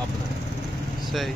सही।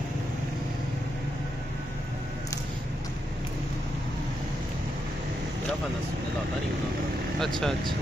मेरा फन लाता नहीं होना अच्छा अच्छा।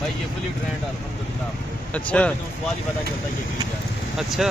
भाई ये फुली ट्रेंड अल्हम्दुलिल्लाह। आपको अच्छा। सवाल ही पता चलता है ये क्यों जा अच्छा।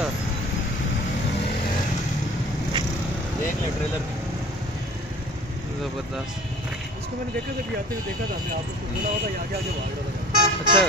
देख ले ट्रेलर ज़बरदस्त। इसको मैंने देखा था कि आते हुए देखा था हमने आपको बोला होता है आगे आगे भाग रहा अच्छा।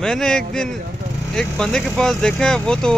मैंने एक दिन एक बंदे के पास देखा है वो तो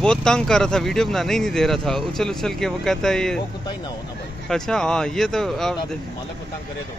वो तंग कर रहा था वीडियो बनाने ही नहीं दे रहा था। उछल उछल के वो कहता है वो ये कुत्ता ना ना भाई। अच्छा हाँ ये तो आप मालक को तंग करे तो।